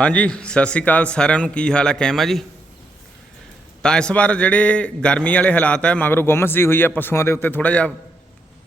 ਹਾਂਜੀ, ਸਤਿ ਸ੍ਰੀ ਅਕਾਲ ਸਾਰਿਆਂ ਨੂੰ। ਕੀ ਹਾਲ ਹੈ ਕਹਿਮਾ ਜੀ? ਤਾਂ ਇਸ ਵਾਰ ਜਿਹੜੇ ਗਰਮੀ ਵਾਲੇ ਹਾਲਾਤ ਹੈ ਮਗਰੋਂ ਗੁੰਮਸ ਜੀ ਹੋਈ ਹੈ ਪਸ਼ੂਆਂ ਦੇ ਉੱਤੇ ਥੋੜਾ ਜਿਹਾ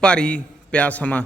ਭਾਰੀ ਪਿਆ ਸਮਾਂ।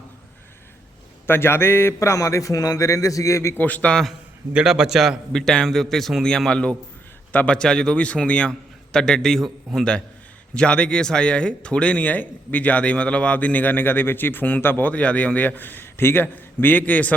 ਤਾਂ ਜਿਆਦੇ ਭਰਾਵਾਂ ਦੇ ਫੋਨ ਆਉਂਦੇ ਰਹਿੰਦੇ ਸੀਗੇ ਵੀ ਕੁਛ ਤਾਂ ਜਿਹੜਾ ਬੱਚਾ ਵੀ ਟਾਈਮ ਦੇ ਉੱਤੇ ਸੌਂਦੀਆਂ, ਮੰਨ ਲਓ, ਤਾਂ ਬੱਚਾ ਜਦੋਂ ਵੀ ਸੌਂਦੀਆਂ, ਤਾਂ ਡੈਡ ਹੀ ਹੁੰਦਾ ਹੈ। ਜਿਆਦੇ ਕੇਸ ਆਏ ਆ ਇਹ ਥੋੜੇ ਨਹੀਂ ਆਏ, ਵੀ ਜਿਆਦੇ ਮਤਲਬ ਆਪਦੀ ਨਿਗਾਹ ਨਿਗਾਹ ਦੇ ਵਿੱਚ ਹੀ ਫੋਨ ਤਾਂ ਬਹੁਤ ਜਿਆਦੇ ਆਉਂਦੇ ਆ। ਠੀਕ ਹੈ, ਵੀ ਇਹ ਕੇਸ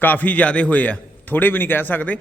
ਕਾਫੀ ਜਿਆਦੇ ਹੋਏ ਆ। ਥੋੜੇ ਵੀ ਨਹੀਂ ਕਹਿ ਸਕਦੇ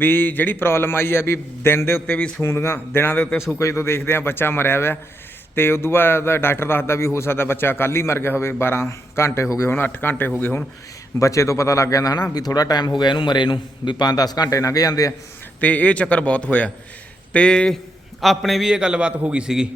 ਵੀ ਜਿਹੜੀ ਪ੍ਰੋਬਲਮ ਆਈ ਹੈ ਵੀ ਦਿਨ ਦੇ ਉੱਤੇ ਵੀ ਸੂੰਦੀਆਂ ਦਿਨਾਂ ਦੇ ਉੱਤੇ ਸੂਕੇ ਜਦੋਂ ਦੇਖਦੇ ਆ ਬੱਚਾ ਮਰਿਆ ਹੋਇਆ ਤੇ ਉਦੋਂ ਬਾਅਦ ਡਾਕਟਰ ਦੱਸਦਾ ਵੀ ਹੋ ਸਕਦਾ ਬੱਚਾ ਕੱਲ ਹੀ ਮਰ ਗਿਆ ਹੋਵੇ 12 ਘੰਟੇ ਹੋ ਗਏ ਹੁਣ 8 ਘੰਟੇ ਹੋ ਗਏ ਹੁਣ। ਬੱਚੇ ਤੋਂ ਪਤਾ ਲੱਗ ਜਾਂਦਾ ਹਨਾ ਵੀ ਥੋੜਾ ਟਾਈਮ ਹੋ ਗਿਆ ਇਹਨੂੰ ਮਰੇ ਨੂੰ, ਵੀ 5-10 ਘੰਟੇ ਲੰਘ ਜਾਂਦੇ ਆ ਤੇ ਇਹ ਚੱਕਰ ਬਹੁਤ ਹੋਇਆ। ਤੇ ਆਪਣੇ ਵੀ ਇਹ ਗੱਲਬਾਤ ਹੋ ਗਈ ਸੀਗੀ।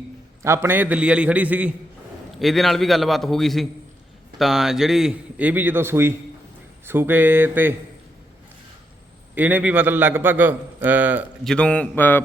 ਆਪਣੇ ਇਹ ਦਿੱਲੀ ਵਾਲੀ ਖੜੀ ਸੀਗੀ, ਇਹਦੇ ਨਾਲ ਵੀ ਗੱਲਬਾਤ ਹੋ ਗਈ ਸੀ। ਤਾਂ ਜਿਹੜੀ ਇਹ ਵੀ ਜਦੋਂ ਸੂਈ, ਸੂਕੇ ਤੇ ਇਹਨੇ ਵੀ ਮਤਲਬ ਲਗਭਗ ਜਦੋਂ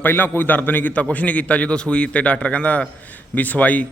ਪਹਿਲਾਂ ਕੋਈ ਦਰਦ ਨਹੀਂ ਕੀਤਾ ਕੁਝ ਨਹੀਂ ਕੀਤਾ, ਜਦੋਂ ਸੂਈ ਤੇ ਡਾਕਟਰ ਕਹਿੰਦਾ ਵੀ ਸਵਾਈ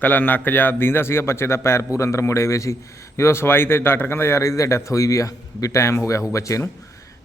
ਕਲਾ ਨੱਕ ਜਾਂ ਦੀਂਦਾ ਸੀਗਾ, ਬੱਚੇ ਦਾ ਪੈਰ ਪੂਰ ਅੰਦਰ ਮੁੜੇ ਹੋਏ ਸੀ। ਜਦੋਂ ਸਵਾਈ ਤੇ ਡਾਕਟਰ ਕਹਿੰਦਾ, ਯਾਰ, ਇਹਦੀ ਤਾਂ ਡੈਥ ਹੋਈ ਵੀ ਆ, ਵੀ ਟਾਈਮ ਹੋ ਗਿਆ ਹੋਊ ਬੱਚੇ ਨੂੰ,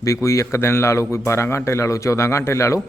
ਵੀ ਕੋਈ ਇੱਕ ਦਿਨ ਲਾ ਲਓ, ਕੋਈ 12 ਘੰਟੇ ਲਾ ਲਓ 14 ਘੰਟੇ ਲਾ ਲਓ।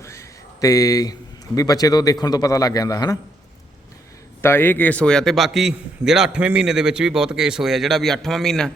ਤੇ ਵੀ ਬੱਚੇ ਤੋਂ ਦੇਖਣ ਤੋਂ ਪਤਾ ਲੱਗ ਜਾਂਦਾ, ਹਨਾ? ਤਾਂ ਇਹ ਕੇਸ ਹੋਇਆ ਤੇ ਬਾਕੀ ਜਿਹੜਾ 8ਵੇਂ ਮਹੀਨੇ ਦੇ ਵਿੱਚ ਵੀ ਬਹੁਤ ਕੇਸ ਹੋਇਆ, ਜਿਹੜਾ ਵੀ 8ਵਾਂ ਮਹੀਨਾ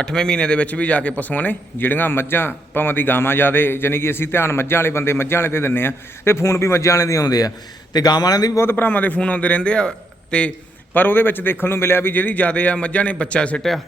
8ਵੇਂ ਮਹੀਨੇ ਦੇ ਵਿੱਚ ਵੀ ਜਾ ਕੇ ਪਸ਼ੂਆਂ ਨੇ ਜਿਹੜੀਆਂ ਮੱਝਾਂ, ਭਾਵਾਂ ਦੀ ਗਾਵਾਂ ਜ਼ਿਆਦੇ ਯਾਨੀ ਕਿ ਅਸੀਂ ਧਿਆਨ ਮੱਝਾਂ ਵਾਲੇ ਬੰਦੇ, ਮੱਝਾਂ ਵਾਲੇ ਤੇ ਦਿੰਨੇ ਆ ਤੇ ਫੋਨ ਵੀ ਮੱਝਾਂ ਵਾਲੇ ਦੇ ਆਉਂਦੇ ਆ। ਤੇ ਗਾਵਾਂ ਵਾਲਿਆਂ ਦੇ ਵੀ ਬਹੁਤ ਭਰਾਵਾਂ ਦੇ ਫੋਨ ਆਉਂਦੇ ਰਹਿੰਦੇ ਆ। ਤੇ ਪਰ ਉਹਦੇ ਵਿੱਚ ਦੇਖਣ ਨੂੰ ਮਿਲਿਆ ਵੀ ਜਿਹੜੀ ਜ਼ਿਆਦੇ ਆ ਮੱਝਾਂ ਨੇ ਬੱਚਾ ਸਿੱਟਿਆ।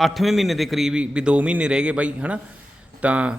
8ਵੇਂ ਮਹੀਨੇ ਦੇ ਕਰੀਬ ਹੀ, ਵੀ 2 ਮਹੀਨੇ ਰਹਿ ਗਏ ਬਾਈ, ਹਨਾ? ਤਾਂ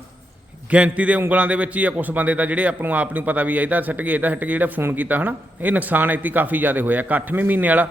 ਗਿਣਤੀ ਦੇ ਉਂਗਲਾਂ ਦੇ ਵਿੱਚ ਹੀ ਆ ਕੁਝ ਬੰਦੇ ਤਾਂ ਜਿਹੜੇ ਆਪਾਂ ਨੂੰ ਆਪ ਨੂੰ ਪਤਾ ਵੀ ਇਹਦਾ ਸਿੱਟ ਗਏ, ਇਹਦਾ ਸਿੱਟ ਗਏ, ਜਿਹੜਾ ਫੋਨ ਕੀਤਾ, ਹਨਾ? ਇਹ ਨੁਕਸਾਨ ਇੱਥੇ ਕਾਫੀ ਜ਼ਿਆਦਾ ਹੋਇਆ। ਇੱਕ 8ਵੇਂ ਮਹੀਨੇ ਵਾਲਾ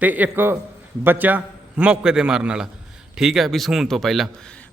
ਤੇ ਇੱਕ ਬੱਚਾ ਮੌਕੇ ਤੇ ਮਰਨ ਵਾਲਾ। ਠੀਕ ਹੈ ਵੀ ਸੂਣ ਤੋਂ ਪਹਿਲਾਂ।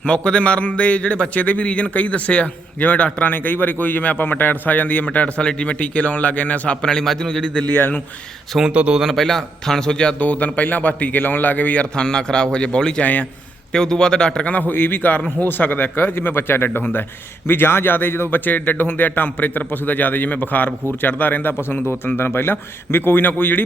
ਮੌਕੇ ਤੇ ਮਰਨ ਦੇ ਜਿਹੜੇ ਬੱਚੇ ਦੇ ਵੀ ਰੀਜਨ ਕਈ ਦੱਸੇ ਆ। ਜਿਵੇਂ ਡਾਕਟਰਾਂ ਨੇ ਕਈ ਵਾਰੀ ਕੋਈ ਜਿਵੇਂ ਆਪਾਂ ਮਟੈਟਸ ਆ ਜਾਂਦੀ ਹੈ, ਮਟੈਟਸ ਵਾਲੇ ਜਿਵੇਂ ਟੀਕੇ ਲਾਉਣ ਲੱਗ ਜਾਂਦੇ ਆ ਸਾਪਨ ਵਾਲੀ ਮੱਝ ਨੂੰ ਜਿਹੜੀ ਦਿੱਲੀ ਵਾਲ ਨੂੰ ਸੂਣ ਤੋਂ 2 ਦਿਨ ਪਹਿਲਾਂ ਥਣ ਸੁੱਜਿਆ 2 ਦਿਨ ਪਹਿਲਾਂ ਬਸ ਟੀਕੇ ਲਾਉਣ ਲੱਗੇ ਵੀ ਯਾਰ ਥਣ ਨਾ ਖਰਾਬ ਹੋ ਜੇ, ਬੌਲੀ ਚ ਆਏ ਆ। ਤੇ ਉਦੋਂ ਬਾਅਦ ਡਾਕਟਰ ਕਹਿੰਦਾ ਹੋ- ਇਹ ਵੀ ਕਾਰਨ ਹੋ ਸਕਦਾ ਇੱਕ ਜਿਵੇਂ ਬੱਚਾ ਡੈੱਡ ਹੁੰਦਾ ਵੀ ਜਾਂ ਜ਼ਿਆਦਾ ਜਦੋਂ ਬੱਚੇ ਡੈੱਡ ਹੁੰਦੇ ਆ, ਟੈਂਪਰੇਚਰ ਪਸ਼ੂ ਦਾ ਜ਼ਿਆਦਾ ਜਿਵੇਂ ਬੁਖਾਰ ਬਖੂਰ ਚੜਦਾ ਰਹਿੰਦਾ ਪਸ਼ੂ ਨੂੰ ਦੋ ਤਿੰਨ ਦਿਨ ਪਹਿਲਾਂ, ਵੀ ਕੋਈ ਨਾ ਕੋਈ ਜਿਹੜੀ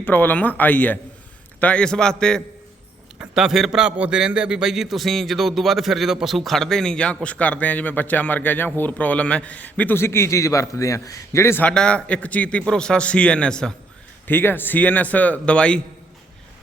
ਪ੍ਰੋਬਲਮ ਆਈ ਹੈ। ਤਾਂ ਇਸ ਵਾਸਤੇ ਤਾਂ ਫਿਰ ਭਰਾ ਪੁੱਛਦੇ ਰਹਿੰਦੇ ਆ ਵੀ ਬਾਈ ਜੀ ਤੁਸੀਂ ਜਦੋਂ ਉਦੋਂ ਬਾਅਦ ਫਿਰ ਜਦੋਂ ਪਸ਼ੂ ਖੜਦੇ ਨਹੀਂ ਜਾਂ ਕੁਝ ਕਰਦੇ ਆ, ਜਿਵੇਂ ਬੱਚਾ ਮਰ ਗਿਆ ਜਾਂ ਹੋਰ ਪ੍ਰੋਬਲਮ ਹੈ, ਵੀ ਤੁਸੀਂ ਕੀ ਚੀਜ਼ ਵਰਤਦੇ ਆ? ਜਿਹੜੀ ਸਾਡਾ ਇੱਕ ਚੀਜ਼ ਤੇ ਭਰੋਸਾ ਸੀਐਨਐਸ ਠੀਕ ਹੈ? ਸੀਐਨਐਸ ਦਵਾਈ,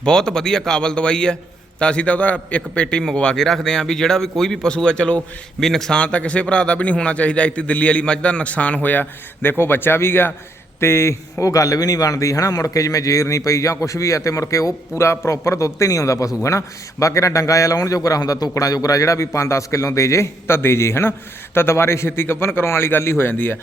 ਬਹੁਤ ਵਧੀਆ ਕਾਬਲ ਦਵਾਈ ਹੈ। ਤਾਂ ਅਸੀਂ ਤਾਂ ਉਹਦਾ ਇੱਕ ਪੇਟੀ ਮੰਗਵਾ ਕੇ ਰੱਖਦੇ ਆਂ ਵੀ ਜਿਹੜਾ ਵੀ ਕੋਈ ਵੀ ਪਸ਼ੂ ਆ, ਚਲੋ ਵੀ ਨੁਕਸਾਨ ਤਾਂ ਕਿਸੇ ਭਰਾ ਦਾ ਵੀ ਨਹੀਂ ਹੋਣਾ ਚਾਹੀਦਾ। ਇੱਥੇ ਦਿੱਲੀ ਵਾਲੀ ਮੱਝ ਦਾ ਨੁਕਸਾਨ ਹੋਇਆ। ਦੇਖੋ ਬੱਚਾ ਵੀ ਗਿਆ ਤੇ ਉਹ ਗੱਲ ਵੀ ਨਹੀਂ ਬਣਦੀ, ਹਨਾ? ਮੁੜ ਕੇ ਜਿਵੇਂ ਜੇਰ ਨਹੀਂ ਪਈ ਜਾਂ ਕੁਝ ਵੀ ਹੈ ਤੇ ਮੁੜ ਕੇ ਉਹ ਪੂਰਾ ਪ੍ਰੋਪਰ ਦੁੱਧ ਤੇ ਨਹੀਂ ਆਉਂਦਾ ਪਸ਼ੂ, ਹਨਾ? ਬਾਕੀ ਨਾ ਡੰਗਾ ਜਿਹਾ ਲਾਉਣ ਜੋਗਰਾ ਹੁੰਦਾ, ਤੋਕੜਾ ਜੋਗਰਾ ਜਿਹੜਾ ਵੀ 5-10 ਕਿਲੋ ਦੇ ਜੇ, ਤਾਂ ਦੇ ਜੇ, ਹਨਾ? ਤਾਂ ਦੁਬਾਰੇ ਛੇਤੀ ਗੱਭਣ ਕਰਾਉਣ ਵਾਲੀ ਗੱਲ ਹੀ ਹੋ ਜਾਂਦੀ ਹੈ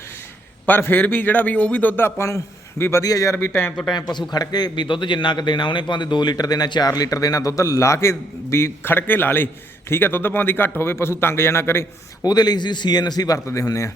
ਪਰ ਫਿਰ ਵੀ ਜਿਹੜਾ ਵੀ ਉਹ ਵੀ ਦੁੱਧ ਆਪਾਂ ਨੂੰ ਵੀ ਵਧੀਆ ਯਾਰ ਵੀ ਟਾਈਮ ਤੋਂ ਟਾਈਮ ਪਸ਼ੂ ਖੜ ਕੇ ਵੀ ਦੁੱਧ ਜਿੰਨਾ ਕੁ ਦੇਣਾ ਉਹਨੇ ਭਾਵੇਂ 2 ਲੀਟਰ ਦੇਣਾ 4 ਲੀਟਰ ਦੇਣਾ, ਦੁੱਧ ਲਾ ਕੇ ਵੀ ਖੜ ਕੇ ਲਾ ਲੇ, ਠੀਕ ਹੈ ਦੁੱਧ ਪਾਉਂਦੀ ਘੱਟ ਹੋਵੇ, ਪਸ਼ੂ ਤੰਗ ਜਾਣਾ ਕਰੇ। ਉਹਦੇ ਲਈ ਅਸੀਂ ਸੀਐਨਸੀ ਵਰਤਦੇ ਹੁੰਨੇ ਆ।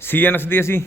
ਸੀਐਨਐਸ ਦੀ ਅਸੀਂ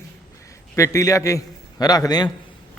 ਪੇਟੀ ਲਿਆ ਕੇ ਰੱਖਦੇ ਆ।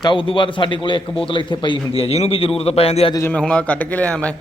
ਤਾਂ ਉਦੋਂ ਬਾਅਦ ਸਾਡੇ ਕੋਲੇ ਇੱਕ ਬੋਤਲ ਇੱਥੇ ਪਈ ਹੁੰਦੀ ਹੈ ਜਿਹਨੂੰ ਵੀ ਜ਼ਰੂਰਤ ਪੈ ਜਾਂਦੀ ਹੈ ਅੱਜ ਜਿਵੇਂ ਹੁਣ ਆ ਕੱਢ ਕੇ ਲਿਆ ਮੈਂ,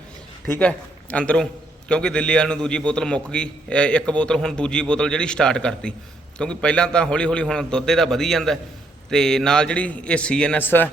ਠੀਕ ਹੈ ਅੰਦਰੋਂ, ਕਿਉਂਕਿ ਦਿੱਲੀ ਵਾਲ ਨੂੰ ਦੂਜੀ ਬੋਤਲ ਮੁੱਕ ਗਈ ਇੱਕ ਬੋਤਲ ਹੁਣ ਦੂਜੀ ਬੋਤਲ ਜਿਹੜੀ ਸਟਾਰਟ ਕਰਤੀ। ਕਿਉਂਕਿ ਪਹਿਲਾਂ ਤਾਂ ਹੌਲੀ ਹੌਲੀ ਹੁਣ ਦੁੱਧ ਇਹਦਾ ਵਧੀ ਜਾਂਦਾ ਹੈ। ਤੇ ਨਾਲ ਜਿਹੜੀ ਇਹ ਸੀਐਨਐਸ ਹੈ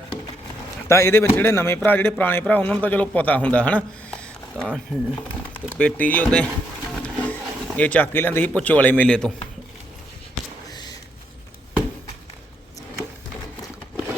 ਤਾਂ ਇਹਦੇ ਵਿੱਚ ਜਿਹੜੇ ਨਵੇਂ ਭਰਾ, ਜਿਹੜੇ ਪੁਰਾਣੇ ਭਰਾ, ਉਹਨਾਂ ਨੂੰ ਤਾਂ ਚਲੋ ਪਤਾ ਹੁੰਦਾ, ਹਨਾ? ਤਾਂ ਤੇ ਪੇਟੀ ਜੀ ਉਹਦੇ, ਇਹ ਚੱਕ ਕੇ ਲਿਆਂਦੀ ਸੀ ਪੁੱਛੋ ਵਾਲੇ ਮੇਲੇ ਤੋਂ।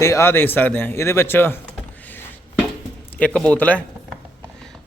ਤੇ ਆਹ ਦੇਖ ਸਕਦੇ ਆ ਇਹਦੇ ਵਿੱਚ ਇੱਕ ਬੋਤਲ ਹੈ।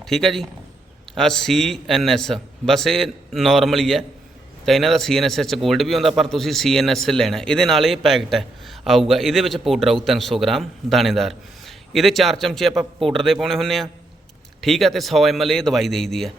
ਠੀਕ ਹੈ ਜੀ? ਆ ਸੀ ਐਨ ਐਸ ਬਸ ਇਹ ਨਾਰਮਲ ਹੀ ਹੈ। ਤਾਂ ਇਹਨਾਂ ਦਾ ਸੀ ਐਨ ਐਸ ਚ 골ਡ ਵੀ ਆਉਂਦਾ, ਪਰ ਤੁਸੀਂ ਸੀ ਐਨ ਐਸ ਲੈਣਾ ਇਹਦੇ ਨਾਲ ਇਹ ਪੈਕਟ ਹੈ, ਆਊਗਾ। ਇਹਦੇ ਵਿੱਚ ਪਾਊਡਰ ਆਊ 300 ਗ੍ਰਾਮ ਦਾਣੇਦਾਰ। ਇਹਦੇ 4 ਚਮਚੇ ਆਪਾਂ ਪਾਊਡਰ ਦੇ ਪਾਉਣੇ ਹੁੰਨੇ ਆ ਠੀਕ ਹੈ, ਤੇ 100 ml ਇਹ ਦਵਾਈ ਦੇਈਦੀ ਹੈ।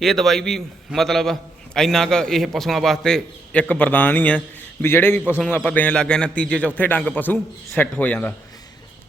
ਇਹ ਦਵਾਈ ਵੀ ਮਤਲਬ ਇੰਨਾ ਕੁ ਇਹ ਪਸ਼ੂਆਂ ਵਾਸਤੇ ਇੱਕ ਵਰਦਾਨ ਹੀ ਹੈ। ਵੀ ਜਿਹੜੇ ਵੀ ਪਸ਼ੂ ਨੂੰ ਆਪਾਂ ਦੇਣ ਲੱਗ ਗਏ ਨਾ, ਤੀਜੇ, ਚੌਥੇ ਡੰਗ ਪਸ਼ੂ ਸੈੱਟ ਹੋ ਜਾਂਦਾ।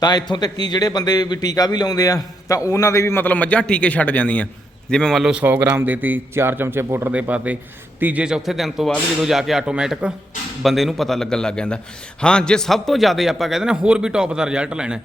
ਤਾਂ ਇੱਥੋਂ ਤੱਕ ਕੀ ਜਿਹੜੇ ਬੰਦੇ ਵੀ ਟੀਕਾ ਵੀ ਲਾਉਂਦੇ ਆ, ਤਾਂ ਉਹਨਾਂ ਦੇ ਵੀ ਮਤਲਬ ਮੱਝਾਂ ਟੀਕੇ ਛੱਡ ਜਾਂਦੀਆਂ। ਜਿਵੇਂ ਮੰਨ ਲਓ 100 ਗ੍ਰਾਮ ਦੇਤੀ 4 ਚਮਚੇ ਪਾਊਡਰ ਦੇ ਪਾਤੇ, ਤੀਜੇ, ਚੌਥੇ ਦਿਨ ਤੋਂ ਬਾਅਦ ਜਦੋਂ ਜਾ ਕੇ ਆਟੋਮੈਟਿਕ ਬੰਦੇ ਨੂੰ ਪਤਾ ਲੱਗਣ ਲੱਗ ਜਾਂਦਾ। ਹਾਂ, ਜੇ ਸਭ ਤੋਂ ਜ਼ਿਆਦਾ ਆਪਾਂ ਕਹਿੰਦੇ ਨਾ ਹੋਰ ਵੀ ਟੌਪ ਦਾ ਰਿਜ਼ਲਟ ਲੈਣਾ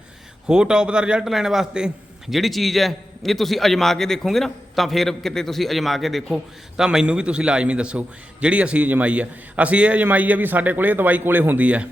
ਹੋਰ ਟੌਪ ਦਾ ਰਿਜ਼ਲਟ ਲੈਣ ਵਾਸਤੇ ਜਿਹੜੀ ਚੀਜ਼ ਹੈ, ਇਹ ਤੁਸੀਂ ਅਜਮਾ ਕੇ ਦੇਖੋਗੇ ਨਾ, ਤਾਂ ਫਿਰ ਕਿਤੇ ਤੁਸੀਂ ਅਜਮਾ ਕੇ ਦੇਖੋ, ਤਾਂ ਮੈਨੂੰ ਵੀ ਤੁਸੀਂ ਲਾਜ਼ਮੀ ਦੱਸੋ, ਜਿਹੜੀ ਅਸੀਂ ਅਜਮਾਈ ਆ। ਅਸੀਂ ਇਹ ਅਜਮਾਈ ਆ ਵੀ ਸਾਡੇ ਕੋਲੇ ਇਹ ਦਵਾਈ ਕੋਲੇ ਹੁੰਦੀ ਹੈ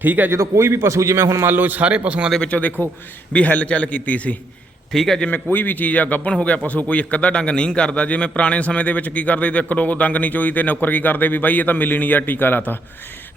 ਠੀਕ ਹੈ, ਜਦੋਂ ਕੋਈ ਵੀ ਪਸ਼ੂ, ਜਿਵੇਂ ਹੁਣ ਮੰਨ ਲਓ ਸਾਰੇ ਪਸ਼ੂਆਂ ਦੇ ਵਿੱਚੋਂ ਦੇਖੋ ਵੀ ਹਿੱਲ ਚੱਲ ਕੀਤੀ ਸੀ। ਠੀਕ ਹੈ, ਜਿਵੇਂ ਕੋਈ ਵੀ ਚੀਜ਼ ਆ ਗੱਬਣ ਹੋ ਗਿਆ ਪਸ਼ੂ, ਕੋਈ ਇੱਕ ਅੱਧਾ ਡੰਗ ਨਹੀਂ ਕਰਦਾ, ਜਿਵੇਂ ਪੁਰਾਣੇ ਸਮੇਂ ਦੇ ਵਿੱਚ ਕੀ ਕਰਦੇ ਤੇ ਇੱਕ ਦੋ ਡੰਗ ਨਹੀਂ ਚੋਈ ਤੇ ਨੌਕਰ ਕੀ ਕਰਦੇ ਵੀ ਬਾਈ ਇਹ ਤਾਂ ਮਿਲੀ ਨਹੀਂ ਜਾਂ ਟੀਕਾ ਲਾਤਾ।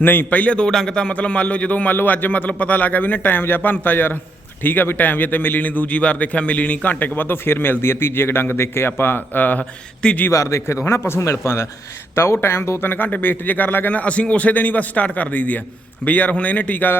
ਨਹੀਂ, ਪਹਿਲੇ ਦੋ ਡੰਗ ਤਾਂ ਮਤਲਬ ਮੰਨ ਲਓ, ਜਦੋਂ ਮੰਨ ਲਓ ਅੱਜ ਮਤਲਬ ਪਤਾ ਲੱਗਾ ਵੀ ਨੇ ਟਾਈਮ ਜਾਂ ਭੰਨਤਾ ਯਾਰ। ਠੀਕ ਆ ਵੀ ਟਾਈਮ ਜੇ ਤੇ ਮਿਲੀ ਨਹੀਂ ਦੂਜੀ ਵਾਰ ਦੇਖਿਆ ਮਿਲੀ ਨਹੀਂ ਘੰਟੇ ਕੁ ਬਾਅਦ ਉਹ ਫਿਰ ਮਿਲਦੀ ਹੈ ਤੀਜੇ ਕੁ ਡੰਗ ਦੇਖੇ ਆਪਾਂ ਤੀਜੀ ਵਾਰ ਦੇਖੇ ਤੋਂ, ਹਨਾ, ਪਸ਼ੂ ਮਿਲ ਪਾਉਂਦਾ ਤਾਂ ਉਹ ਟਾਈਮ 2-3 ਘੰਟੇ ਵੇਸਟ ਜੇ ਕਰ ਲੱਗੇ ਨਾ, ਅਸੀਂ ਉਸੇ ਦਿਨ ਹੀ ਬਸ ਸਟਾਰਟ ਕਰ ਦਈਦੀ ਆ। ਵੀ ਯਾਰ ਹੁਣ ਇਹਨੇ ਟੀਕਾ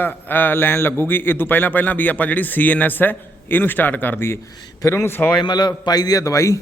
ਲੈਣ ਲੱਗੂਗੀ, ਇਹ ਤੋਂ ਪਹਿਲਾਂ ਪਹਿਲਾਂ ਵੀ ਆਪਾਂ ਜਿਹੜੀ ਸੀਐਨਐਸ ਹੈ, ਇਹਨੂੰ ਸਟਾਰਟ ਕਰ ਦਈਏ। ਫਿਰ ਉਹਨੂੰ 100 ml ਪਾਈ ਦੀ ਆ ਦਵਾਈ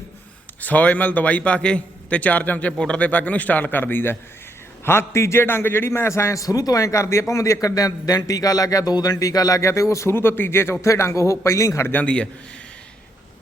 100 ml ਦਵਾਈ ਪਾ ਕੇ ਤੇ 4 ਚਮਚੇ ਪਾਊਡਰ ਦੇ ਪਾ ਕੇ ਉਹਨੂੰ ਸਟਾਰਟ ਕਰ ਦਈਦਾ। ਹਾਂ, ਤੀਜੇ ਡੰਗ ਜਿਹੜੀ ਮੈਂ ਐਂ ਸ਼ੁਰੂ ਤੋਂ ਐਂ ਕਰਦੀ ਆ, ਭਾਵੇਂ ਦੀ ਇੱਕ ਦਿਨ ਦਿਨ ਟੀਕਾ ਲੱਗ ਗਿਆ, ਦੋ ਦਿਨ ਟੀਕਾ ਲੱਗ ਗਿਆ ਤੇ ਉਹ ਸ਼ੁਰੂ ਤੋਂ ਤੀਜੇ ਚੌਥੇ ਡੰਗ ਉਹ ਪਹਿਲਾਂ ਹੀ ਖੜ ਜਾਂਦੀ ਹੈ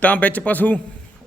ਤਾਂ ਵਿੱਚ ਪਸ਼ੂ,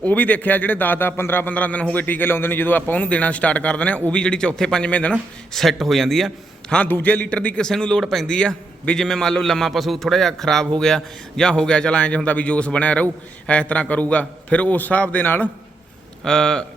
ਉਹ ਵੀ ਦੇਖਿਆ ਜਿਹੜੇ 10 10 15 15 ਦਿਨ ਹੋ ਗਏ ਟੀਕੇ ਲਾਉਂਦੇ ਨੇ, ਜਦੋਂ ਆਪਾਂ ਉਹਨੂੰ ਦੇਣਾ ਸਟਾਰਟ ਕਰ ਦਿੰਦੇ ਆ ਉਹ ਵੀ ਜਿਹੜੀ ਚੌਥੇ ਪੰਜਵੇਂ ਦਿਨ ਸੈੱਟ ਹੋ ਜਾਂਦੀ ਆ। ਹਾਂ, ਦੂਜੇ ਲੀਟਰ ਦੀ ਕਿਸੇ ਨੂੰ ਲੋੜ ਪੈਂਦੀ ਆ, ਵੀ ਜਿਵੇਂ ਮੰਨ ਲਓ ਲੰਮਾ ਪਸ਼ੂ ਥੋੜਾ ਜਿਹਾ ਖਰਾਬ ਹੋ ਗਿਆ ਜਾਂ ਹੋ ਗਿਆ, ਚਲ ਐਂ ਜਿਹਾ ਹੁੰਦਾ ਵੀ ਜੋਸ ਬਣਿਆ ਰਹੂ, ਇਸ ਤਰ੍ਹਾਂ ਕਰੂਗਾ, ਫਿਰ ਉਸ ਹਿਸਾਬ ਦੇ ਨਾਲ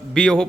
ਵੀ ਉਹ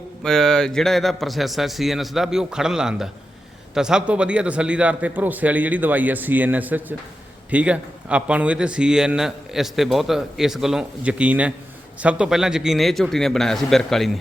ਜਿਹੜਾ ਇਹਦਾ ਪ੍ਰੋਸੈਸ ਹੈ ਸੀਐਨਐਸ ਦਾ, ਵੀ ਉਹ ਖੜਨ ਲਾਉਂਦਾ ਤਾਂ ਸਭ ਤੋਂ ਵਧੀਆ ਤਸੱਲੀਦਾਰ ਤੇ ਭਰੋਸੇ ਵਾਲੀ ਜਿਹੜੀ ਦਵਾਈ ਹੈ ਸੀਐਨਐਸ ਚ, ਠੀਕ ਹੈ? ਆਪਾਂ ਨੂੰ ਇਹ ਤੇ ਸੀਐਨਐਸ ਤੇ ਬਹੁਤ ਇਸ ਗੱਲੋਂ ਯਕੀਨ ਹੈ। ਸਭ ਤੋਂ ਪਹਿਲਾਂ ਯਕੀਨ ਇਹ ਝੋਟੀ ਨੇ ਬਣਾਇਆ ਸੀ, ਬਿਰਕ ਵਾਲੀ ਨੇ।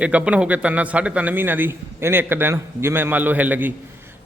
ਇਹ ਗੱਭਣ ਹੋ ਕੇ ਤਿੰਨ, ਸਾਢੇ ਤਿੰਨ ਮਹੀਨਿਆਂ ਦੀ, ਇਹਨੇ ਇੱਕ ਦਿਨ, ਜਿਵੇਂ ਮੰਨ ਲਓ ਹਿੱਲ ਗਈ,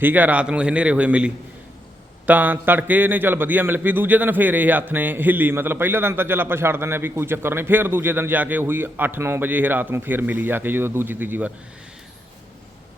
ਠੀਕ ਹੈ? ਰਾਤ ਨੂੰ ਇਹ ਹਨੇਰੇ ਹੋਏ ਮਿਲੀ। ਤਾਂ ਤੜਕੇ ਇਹਨੇ ਚਲ ਵਧੀਆ ਮਿਲ ਪਈ, ਦੂਜੇ ਦਿਨ ਫੇਰ ਇਹ ਹੱਥ ਨੇ ਹਿੱਲੀ, ਮਤਲਬ ਪਹਿਲਾ ਦਿਨ ਤਾਂ ਚਲ ਆਪਾਂ ਛੱਡ ਦਿੰਦੇ ਹਾਂ ਵੀ ਕੋਈ ਚੱਕਰ ਨਹੀਂ, ਫੇਰ ਦੂਜੇ ਦਿਨ ਜਾ ਕੇ ਉਹੀ 8-9 ਵਜੇ ਇਹ ਰਾਤ ਨੂੰ ਫੇਰ ਮਿਲੀ ਜਾ ਕੇ ਜਦੋਂ ਦੂਜੀ ਤੀਜੀ ਵਾਰ।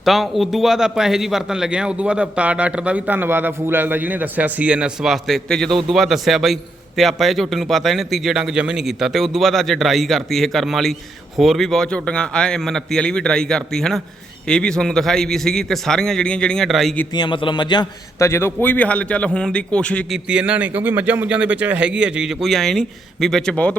ਤਾਂ ਉਦੋਂ ਬਾਅਦ ਆਪਾਂ ਇਹੋ ਜੀ ਵਰਤਨ ਲੱਗੇ ਆ ਉਦੋਂ ਬਾਅਦ ਅਵਤਾਰ ਡਾਕਟਰ ਦਾ ਵੀ ਧੰਨਵਾਦ ਆ, ਫੂਲ ਵਾਲ ਦਾ ਜਿਹਨੇ ਦੱਸਿਆ ਸੀਐਨਐਸ ਵਾਸਤੇ, ਤੇ ਜਦੋਂ ਉਦੋਂ ਬਾਅਦ ਦੱਸਿਆ ਬਾਈ ਤੇ ਆਪਾਂ ਇਹ ਝੋਟੇ ਨੂੰ ਪਤਾ ਇਹਨੇ ਤੀਜੇ ਡੰਗ ਜਮੇ ਨਹੀਂ ਕੀਤਾ ਤੇ ਤੋਂ ਬਾਅਦ ਅੱਜ ਡਰਾਈ ਕਰਤੀ ਇਹ ਕਰਮ ਵਾਲੀ। ਹੋਰ ਵੀ ਬਹੁਤ ਝੋਟੀਆਂ, ਆ M29 ਵਾਲੀ ਵੀ ਡਰਾਈ ਕਰਤੀ, ਹਨਾ? ਇਹ ਵੀ ਤੁਹਾਨੂੰ ਦਿਖਾਈ ਵੀ ਸੀਗੀ ਤੇ ਸਾਰੀਆਂ ਜਿਹੜੀਆਂ ਜਿਹੜੀਆਂ ਡਰਾਈ ਕੀਤੀਆਂ ਮਤਲਬ ਮੱਝਾਂ, ਤਾਂ ਜਦੋਂ ਕੋਈ ਵੀ ਹੱਲ ਚੱਲ ਹੋਣ ਦੀ ਕੋਸ਼ਿਸ਼ ਕੀਤੀ ਇਹਨਾਂ ਨੇ, ਕਿਉਂਕਿ ਮੱਝਾਂ ਮੁੱਝਾਂ ਦੇ ਵਿੱਚ ਹੈਗੀ ਹੈ ਚੀਜ਼, ਕੋਈ ਐ ਨਹੀਂ ਵੀ ਵਿੱਚ ਬਹੁਤ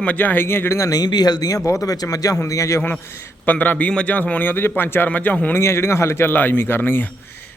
ਮੱਝਾਂ ਹੈਗੀਆਂ ਜਿਹੜੀਆਂ ਨਹੀਂ ਵੀ ਹਿਲਦੀਆਂ ਬਹੁਤ ਵਿੱਚ ਮੱਝਾਂ ਹੁੰਦੀਆਂ, ਜੇ ਹੁਣ 15 20 ਮੱਝਾਂ ਸਵਾਉਣੀਆਂ, ਉਹਦੇ 'ਚ 5-4 ਮੱਝਾਂ ਹੋਣਗੀਆਂ ਜਿਹੜੀਆਂ ਹੱਲ ਚੱਲ ਲਾਜ਼ਮੀ ਕਰਨਗੀਆਂ।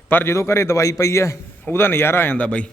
ਪਰ ਜਦੋਂ ਘਰੇ ਦਵਾਈ ਪਈ ਹੈ, ਉਹਦਾ ਨਜ਼ਾਰਾ ਆ ਜਾਂਦਾ ਬਾਈ।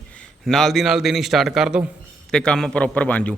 ਨਾਲ ਦੀ ਨਾਲ ਦੇਣੀ ਸਟਾਰਟ ਕਰ ਦੋ ਤੇ ਕੰਮ ਪ੍ਰੋਪਰ ਬਣ ਜੂ।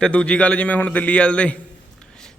ਤੇ ਦੂਜੀ ਗੱਲ ਜਿਵੇਂ ਹੁਣ ਦਿੱਲੀ ਵਾਲੇ ਦੇ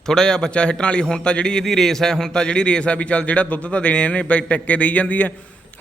ਥੋੜਾ ਜਿਹਾ ਬੱਚਾ ਹਿੱਟਣ ਵਾਲੀ, ਹੁਣ ਤਾਂ ਜਿਹੜੀ ਇਹਦੀ ਰੇਸ ਹੈ, ਹੁਣ ਤਾਂ ਜਿਹੜੀ ਰੇਸ ਆ ਵੀ ਚੱਲ ਜਿਹੜਾ ਦੁੱਧ ਤਾਂ ਦੇਣੇ ਨੇ, ਬਈ ਟੱਕੇ ਦੇਈ ਜਾਂਦੀ ਹੈ,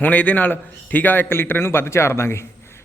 ਹੁਣ ਇਹਦੇ ਨਾਲ ਠੀਕ ਆ 1 ਲੀਟਰ ਇਹਨੂੰ ਵੱਧ ਚਾਰ ਦਾਂਗੇ।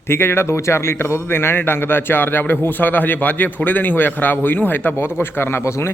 ਠੀਕ ਹੈ, ਜਿਹੜਾ 2-4 ਲੀਟਰ ਦੁੱਧ ਦੇਣਾ ਇਹਨੇ ਡੰਗ ਦਾ, ਚਾਰ ਜਾਵੜੇ ਹੋ ਸਕਦਾ ਹਜੇ ਬਾਝੇ ਥੋੜੇ ਦਿਨ ਹੀ ਹੋਇਆ ਖਰਾਬ ਹੋਈ ਨੂੰ, ਹਜੇ ਤਾਂ ਬਹੁਤ ਕੁਝ ਕਰਨਾ ਪਸ਼ੂ ਨੇ।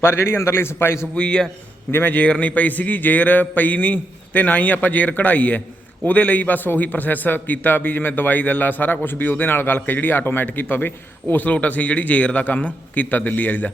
ਪਰ ਜਿਹੜੀ ਅੰਦਰਲੀ ਸਫ਼ਾਈ ਸਪੂਈ ਹੈ, ਜਿਵੇਂ ਜੇਰ ਨਹੀਂ ਪਈ ਸੀਗੀ, ਜੇਰ ਪਈ ਨਹੀਂ ਤੇ ਨਾ ਹੀ ਆਪਾਂ ਜੇਰ ਕਢਾਈ ਹੈ। ਉਹਦੇ ਲਈ ਬਸ ਉਹੀ ਪ੍ਰੋਸੈਸ ਕੀਤਾ ਵੀ ਜਿਵੇਂ ਦਵਾਈ ਦੱਲਾ ਸਾਰਾ ਕੁਝ ਵੀ ਉਹਦੇ ਨਾਲ ਗਲ ਕੇ ਜਿਹੜੀ ਆਟੋਮੈਟਿਕ ਹੀ ਪਵੇ, ਉਸ ਲੋਟ ਅਸੀਂ ਜਿਹੜੀ ਜੇਰ ਦਾ ਕੰਮ ਕੀਤਾ ਦਿੱਲੀ ਵਾਲੀ ਦਾ।